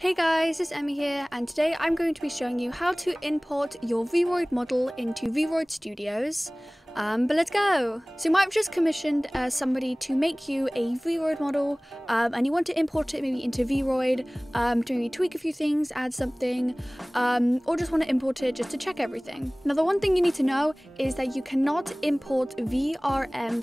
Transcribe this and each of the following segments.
Hey guys, it's Emmie here, and today I'm going to be showing you how to import your Vroid model into Vroid Studios. Um, but let's go! So you might have just commissioned uh, somebody to make you a Vroid model, um, and you want to import it maybe into Vroid um, to maybe tweak a few things, add something, um, or just want to import it just to check everything. Now the one thing you need to know is that you cannot import VRM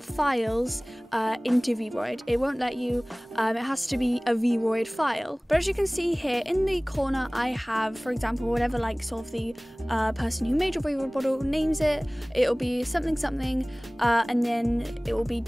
files uh, into Vroid. It won't let you, um, it has to be a Vroid file. But as you can see here in the corner I have, for example, whatever like sort of the uh, person who made your Vroid model names it, it'll be something something uh, and then it will be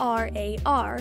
.rar.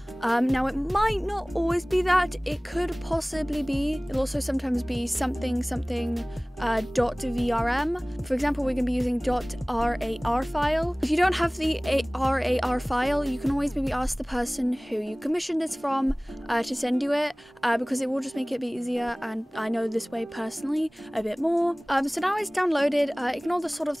Um, now it might not always be that, it could possibly be, it'll also sometimes be something something uh, .vrm. For example, we're going to be using .rar file. If you don't have the RAR file, you can always maybe ask the person who you commissioned this from uh, to send you it uh, because it will just make it a bit easier and I know this way personally a bit more. Um, so now it's downloaded, uh, ignore the sort of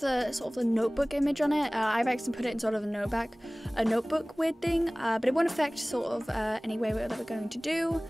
the sort of the notebook image on it. Uh, I've actually put it in sort of a notebook, a notebook weird thing, uh, but it won't affect sort of uh, any way that we're going to do.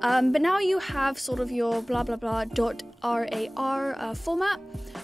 Um, but now you have sort of your blah blah blah dot rar uh, format.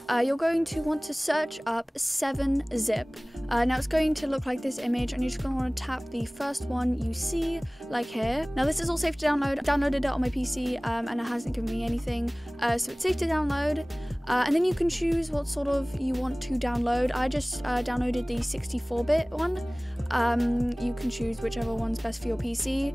Uh, you're going to want to search up 7-zip. Uh, now it's going to look like this image and you're just going to want to tap the first one you see, like here. Now this is all safe to download. I downloaded it on my PC um, and it hasn't given me anything, uh, so it's safe to download. Uh, and then you can choose what sort of you want to download. I just uh, downloaded the 64-bit one. Um, you can choose whichever one's best for your PC.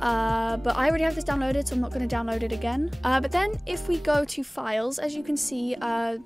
Uh, but I already have this downloaded, so I'm not going to download it again. Uh, but then if we go to files, as you can see, uh,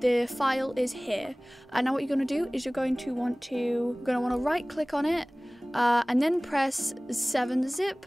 the file is here. And now what you're going to do is you're going to want to, going to want to right click on it uh, and then press 7-zip.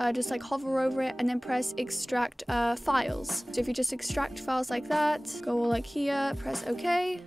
Uh, just like hover over it and then press extract uh, files. So if you just extract files like that, go like here, press OK.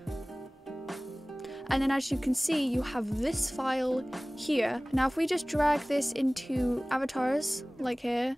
And then as you can see, you have this file here. Now, if we just drag this into avatars, like here,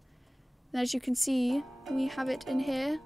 and as you can see, we have it in here.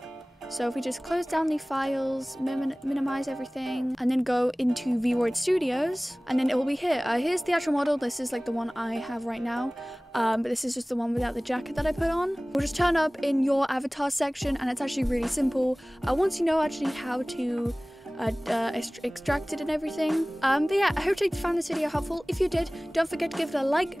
So if we just close down the files, min minimize everything, and then go into Vroid Studios, and then it will be here. Uh, here's the actual model. This is like the one I have right now, um, but this is just the one without the jacket that I put on. We'll just turn up in your avatar section, and it's actually really simple. Uh, once you know actually how to uh, uh, and everything. Um, but yeah, I hope you found this video helpful. If you did, don't forget to give it a like,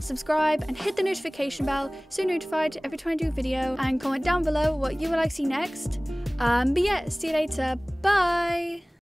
subscribe, and hit the notification bell so you're notified every time I do a video. And comment down below what you would like to see next. Um, but yeah, see you later. Bye!